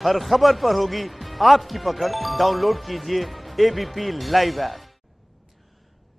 हर खबर पर होगी आपकी पकड़। डाउनलोड कीजिए ABP live app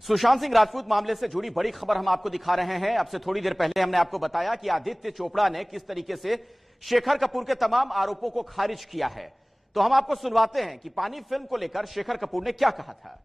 Sushant Singh Rajput मामले से जुड़ी बड़ी खबर हम आपको दिखा रहे हैं। अब से थोड़ी देर पहले हमने आपको बताया कि आदित्य चोपड़ा ने किस तरीके से शेखर कपूर के तमाम आरोपों को खारिज किया है। तो हम आपको सुनवाते हैं कि पानी फ़िल्म को लेकर शेखर कपूर ने क्या कहा था।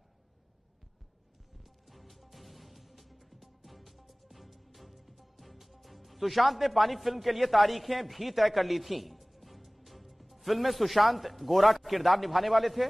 सुशांत ने पानी फ़िल्म के लिए तारीखें भी तय कर ली थीं। फ़िल्म में सुशांत गोरा किरदार निभाने वाले थे।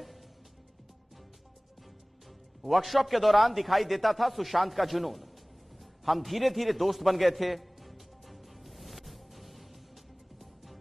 वर्कशॉप के दौरान दिखाई देता था सुशांत का जुनून। हम धीरे धीरे दोस्त बन गए थे।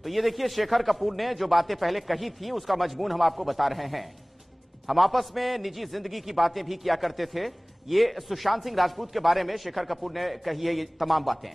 तो ये देखिए शेखर कपूर ने जो बातें पहले कही थी, उसका मजमून हम आपको बता रहे हैं। हम आपस में निजी ज़िंदगी की बातें भी किया करते थे। ये सुशांत सिंह राजपूत के बारे में शेखर कपूर ने कही है ये तमाम बातें।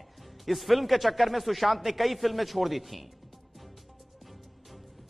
इस फ़िल्म के चक्कर में सुशांत ने कई फ़िल्में छोड़ दी थीं।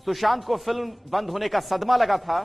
सुशांत को फ़िल्म बंद होने का सदमा लगा था।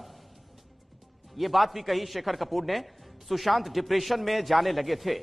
यह बात भी कही शेखर कपूर ने। सुशांत डिप्रेशन में जाने लगे थे।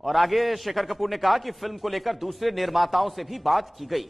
और आगे शेखर कपूर ने कहा कि फ़िल्म को लेकर दूसरे निर्माताओं से भी बात की गई।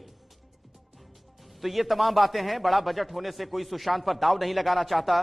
तो ये तमाम बातें हैं। बड़ा बजट होने से कोई सुशांत पर दाव नहीं लगाना चाहता।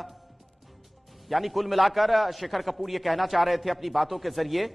यानी कुल मिलाकर शेखर कपूर ये कहना चाह रहे थे अपनी बातों के ज़रिए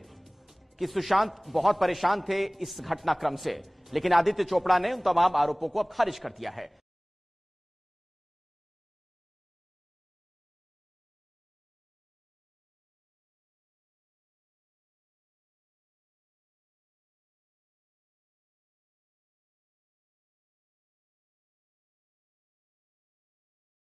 कि सुशांत बहुत परेशान थे इस घटनाक्रम से। लेकिन आदित्य चोपड़ा ने उन तमाम आरोपों को अब खारिज कर दिया है।